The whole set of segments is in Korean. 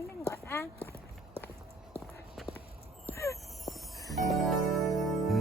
있는 거다.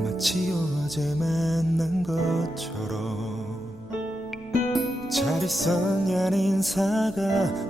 마치 어제 만난 것처럼 잘 있었냐는 인사가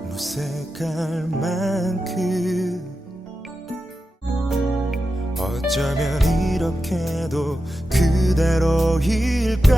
무색할 만큼 어쩌면 이렇게도 그대로일까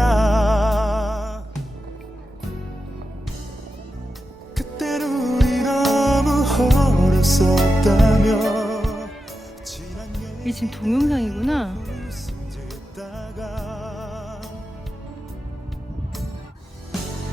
이게 지금 동영상이구나.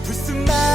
불쑥 모르게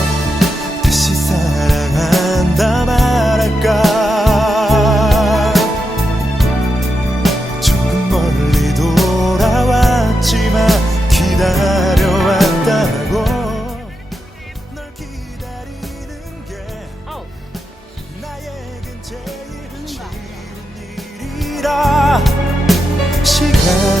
시간.